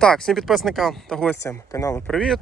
Так, всім підписникам та гостям каналу привіт.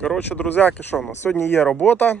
Коротше, друзяки, що в нас? Сьогодні є робота.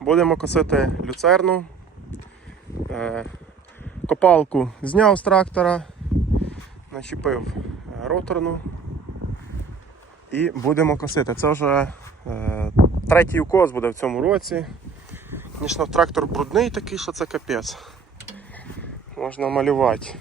Будемо косити люцерну. Е, Копалку зняв з трактора, начепив е, роторну і будемо косити. Це вже е, третій укос буде в цьому році. Звісно, трактор брудний такий, що це капець. Можна малювати.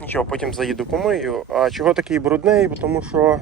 Нічого, потім заїду помию. А чого такий брудний? Тому що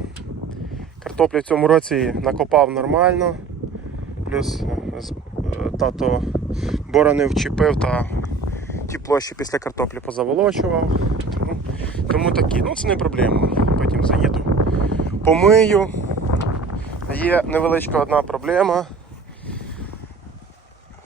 картоплю в цьому році накопав нормально. Плюс е, е, тато борони вчепив та ті площі після картоплі позаволочував. Тому такі. Ну це не проблема. Потім заїду. Помию. Є невеличка одна проблема.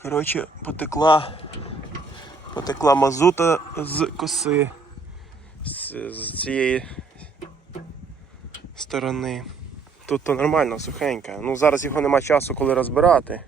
Коротше, потекла, потекла мазута з коси з, цієї сторони. Тут то нормально, сухенько. Ну зараз його нема часу, коли розбирати.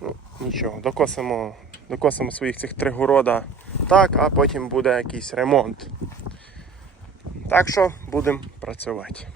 Ну, нічого, докосимо, докосимо своїх цих три города так, а потім буде якийсь ремонт. Так що будемо працювати.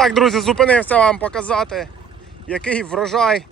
Так, друзі, зупинився вам показати, який врожай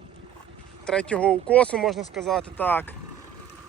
третього укосу, можна сказати так.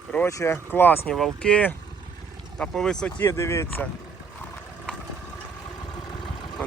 Коротше, класні валки. Та по висоті дивіться.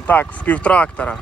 Так, з півтрактора.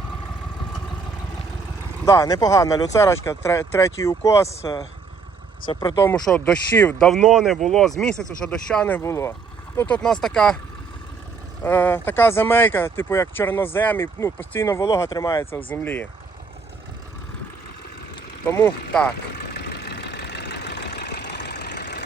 Да, непогана люцерочка, третій укос. Е, Це при тому, що дощів давно не було, з місяця ще доща не було. Ну тут у нас така е, така земелька, типу як чорнозем, і ну, постійно волога тримається в землі. Тому так.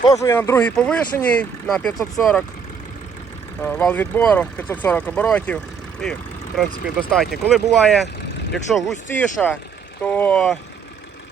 Хожу я на другій повишеній на 540 е, вал відбору, 540 оборотів і в принципі достатньо. Коли буває, якщо густіша, то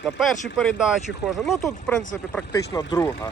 на першій передачі ходжу. Ну тут в принципі практично друга.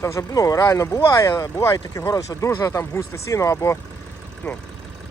Це вже ну, реально буває. Бувають такі городи, що дуже там густе сіно або ну,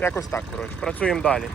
якось так, коротше, працюємо далі.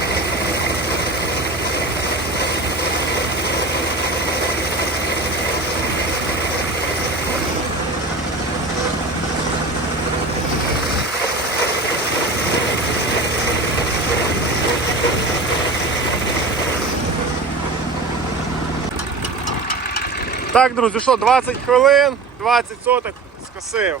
Так, друзі, що 20 хвилин, 20 соток скосив.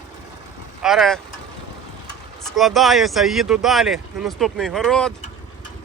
Аре складаюся, їду далі на наступний город.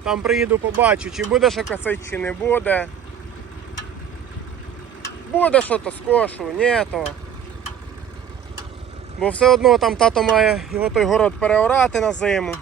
Там приїду, побачу, чи буде що косити, чи не буде. Буде що то скошу, ні то. Бо все одно там тато має його той город переорати на зиму.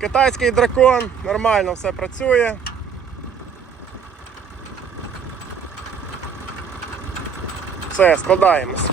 Китайський дракон, нормально все працює. Все, складаємось.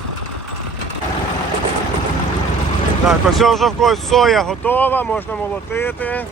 Так, ось вже в когось соя готова, можна молотити.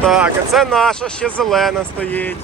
Так, а це наша ще зелена стоїть.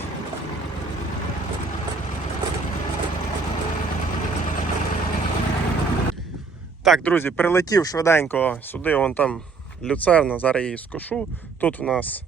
Так, друзі, прилетів швиденько сюди, вон там люцерна, зараз її скошу. Тут в нас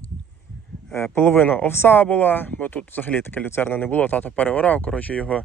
половина овса була, бо тут взагалі таке люцерна не було, тато переорав, коротше, його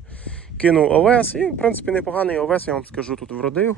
кинув овес. І, в принципі, непоганий овес, я вам скажу, тут вродив.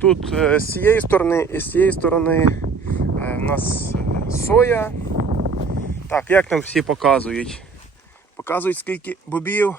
Тут е, з цієї сторони і з цієї сторони е, у нас е, соя. Так, як там всі показують? Показують скільки бобів,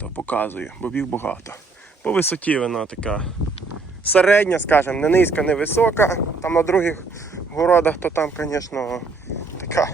то показую, бобів багато. По висоті вона така середня, скажімо, не низька, не висока. Там на других городах, то там, звісно, така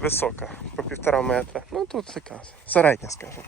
висока, по півтора метра. Ну тут така середня, скажімо.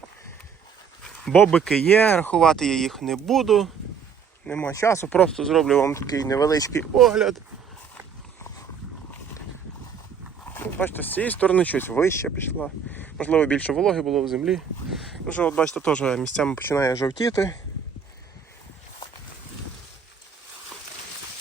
Бобики є, рахувати я їх не буду. Нема часу, просто зроблю вам такий невеличкий огляд. Ну, бачите, з цієї сторони щось вище пішла. Можливо, більше вологи було в землі. Вже, от бачите, теж місцями починає жовтіти.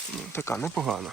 Ну, така непогана.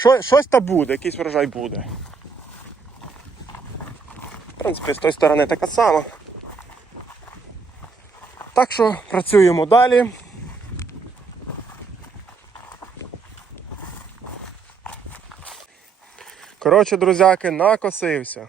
Що, щось та буде, якийсь врожай буде. В принципі, з тої сторони така сама. Так що працюємо далі. Коротше, друзяки, накосився.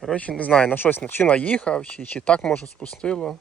Коротше, не знаю, на щось чи наїхав, чи, чи так може спустило.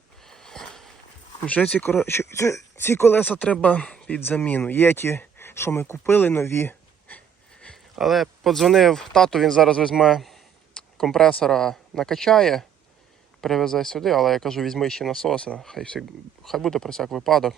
Вже ці, коротше, ці колеса треба під заміну. Є ті, що ми купили нові. Але подзвонив тату, він зараз візьме компресора, накачає, привезе сюди, але я кажу, візьми ще насоса, хай, всяк, хай буде про всяк випадок.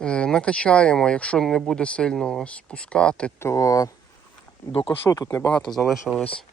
Е, накачаємо, якщо не буде сильно спускати, то до кошу тут небагато залишилось.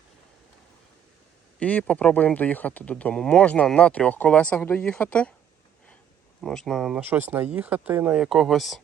І попробуємо доїхати додому. Можна на трьох колесах доїхати. Можна на щось наїхати, на якогось,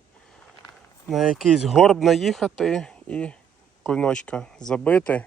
на якийсь горб наїхати і клиночка забити.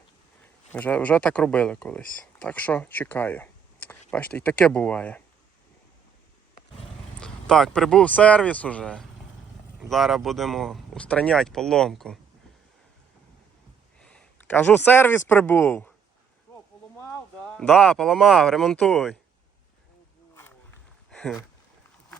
Вже, вже так робили колись. Так що чекаю. Бачите, і таке буває. Так, прибув сервіс уже. Зараз будемо устраняти поломку. Кажу, сервіс прибув. Що, поламав, да? Да, поламав, ремонтуй. Ти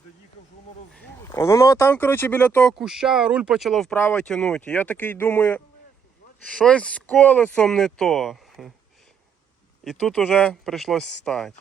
доїхав, що воно розбулося? От Воно там, коротше, біля того куща руль почало вправо тягнути. Я такий думаю, щось з колесом не то. І тут уже прийшлось стати.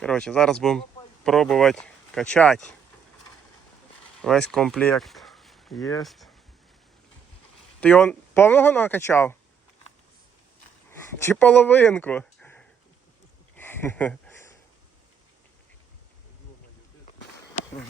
Коротше, зараз будемо пробувати качати. Весь комплект є. Ти його повного накачав? Чи половинку?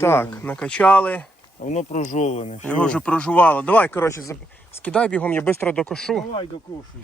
Так, накачали. Воно прожоване. Його вже прожувало. Давай, коротше, скидай бігом, я швидко докошу. Давай докушуй.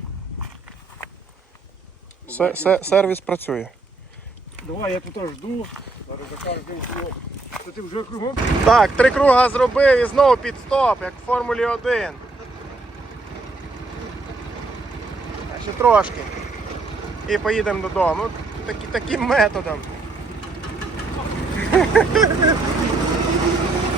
Се- се- сервіс працює. Давай, я тут жду. Зараз за кожним кругом. Це ти вже кругом? Так, три круга зробив і знову під стоп, як в Формулі 1. А Ще трошки. І поїдемо додому. Такі, таким методом.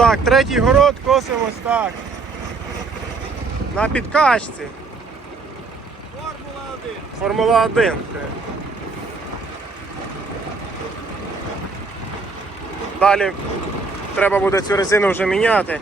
Так, третій город косимось так. На підкачці. Формула 1. Формула 1. Далі треба буде цю резину вже міняти.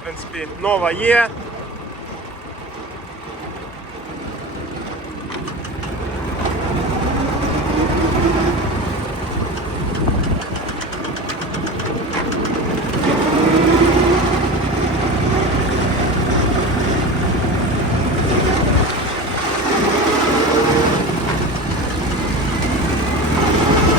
В принципі, нова є.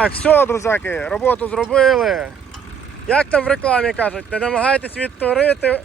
Так, все, друзяки, роботу зробили. Як там в рекламі кажуть, не намагайтесь відтворити.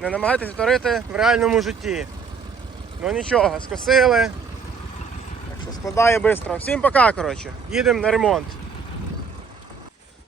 Не намагайтесь відтворити в реальному житті. Ну нічого, скосили. Так що складає швидко. Всім пока, коротше. Їдемо на ремонт.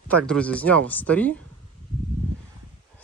Так, друзі, зняв старі.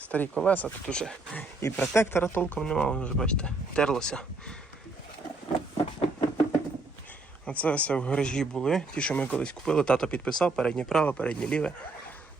Старі колеса, тут уже і протектора толком немає, вже бачите, терлося. Оце все в гаражі були. Ті, що ми колись купили, тато підписав, переднє право, переднє ліве.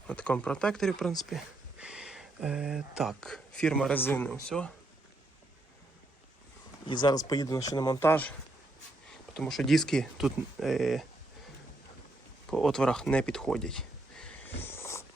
На такому протекторі, в принципі. Е, так, фірма резини, все. І зараз поїду на шиномонтаж, тому що диски тут е, по отворах не підходять.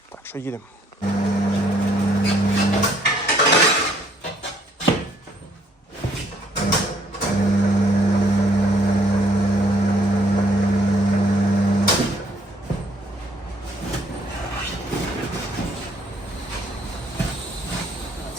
Так що їдемо.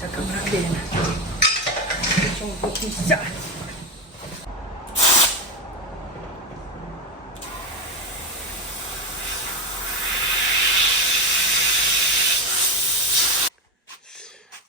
Ця камрадина. Причому в двох місцях.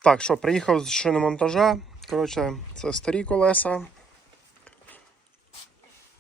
Так, що, приїхав з шиномонтажа. Коротше, це старі колеса.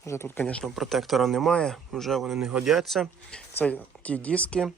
Вже тут, звісно, протектора немає, вже вони не годяться. Це ті диски,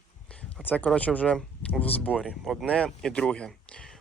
а це, коротше, вже в зборі. Одне і друге.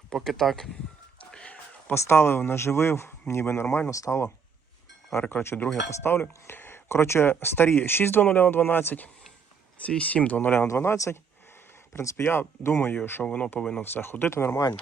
Поки так поставив, наживив, ніби нормально стало. Зараз, коротше, друге поставлю. Коротше, старі 6.00 на 12, ці 7.00 на 12. В принципі, я думаю, що воно повинно все ходити нормально.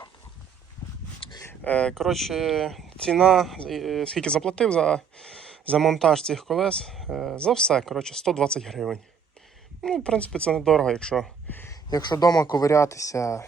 Е, Коротше, ціна, е, скільки заплатив за, за монтаж цих колес, е, за все, коротше, 120 гривень. Ну, в принципі, це недорого, якщо, якщо вдома ковирятися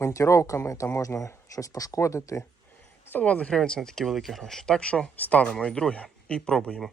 монтіровками, там можна щось пошкодити. 120 гривень це не такі великі гроші. Так що ставимо і друге і пробуємо.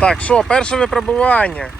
Так, що, перше випробування.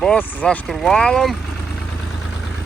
Бос за штурвалом.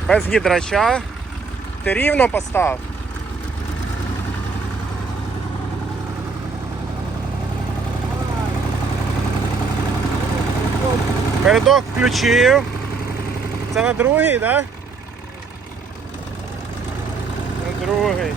Без гідрача. Ти рівно постав. Передок включив. Це на другий, так? Да? На другий.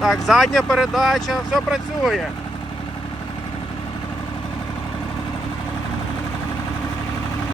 Так, задня передача, все працює.